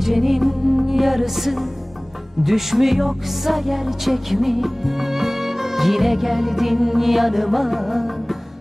gecenin yarısı. Düş mü yoksa gerçek mi? Yine geldin yanıma.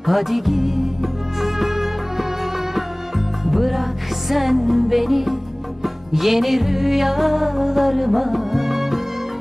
Hadi git. Bırak sen beni Yeni rüyalarıma.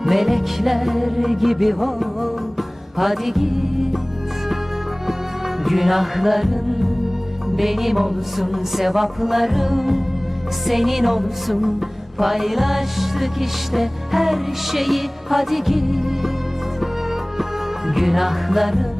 Melekler gibi ol Hadi git. Günahların benim olsun Sevaplarım senin olsun. Paylaştık işte her şeyi Hadi git. Günahların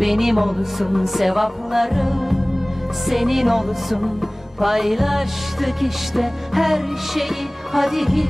benim olsun Sevaplarım senin olsun. Paylaştık işte her şeyi Hadi git.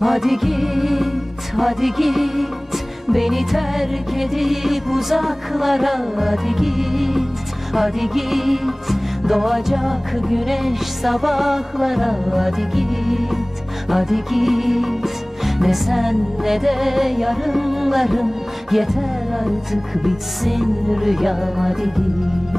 Hadi git, hadi git. Beni terk edip uzaklara Hadi git, hadi git Doğacak güneş sabahlara Hadi git, hadi git. Ne sen ne de yarınlarım Yeter artık bitsin rüyam Hadi git.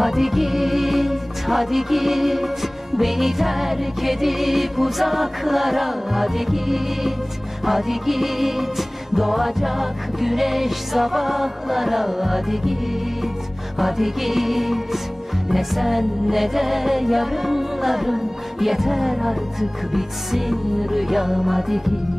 Hadi git, hadi git Beni terk edip uzaklara Hadi git, hadi git Doğacak güneş sabahlara Hadi git, hadi git. Ne sen ne de yarınlarım Yeter artık bitsin rüyam Hadi git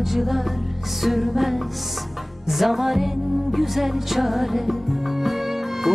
Acılar sürmez. Zaman en güzel çare.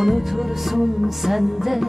Unutursun sen de.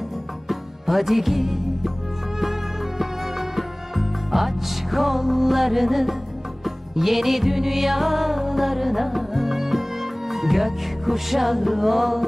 Hadi git. Aç kollarını Yeni dünyalarına. Gök kuşağı ol.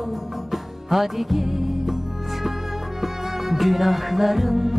Hadi git. Günahlarım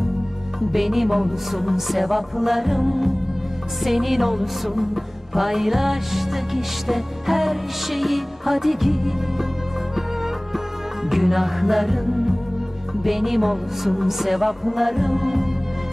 benim olsun sevaplarım senin olsun. Paylaştık işte her şeyi. Hadi git. Günahlarım benim olsun sevaplarım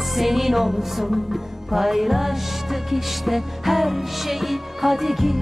senin olsun. Paylaştık işte her şeyi. Hadi git.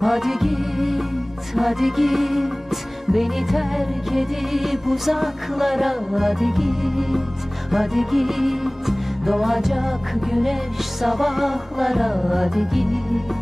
Hadi git, hadi git. Beni terk edip uzaklara. Hadi git, hadi git Doğacak güneş sabahlara Hadi git,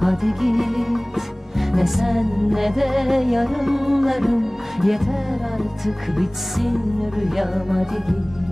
hadi git. Ne sen ne de yarınlarım Yeter artık bitsin rüyam Hadi git.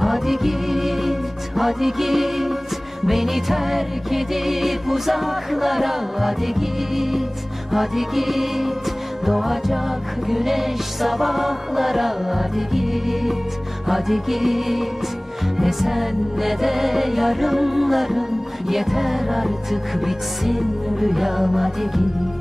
Hadi git, hadi git Beni terk edip uzaklara Hadi git, hadi git Doğacak güneş sabahlara Hadi git, hadi git Ne sen ne de yarınlarım Yeter artık bitsin rüyam Hadi git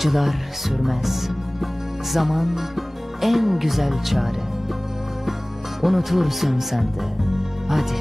Acılar sürmez. Zaman en güzel çare. Unutursun sen de. Hadi,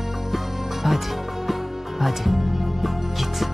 hadi, hadi. Git.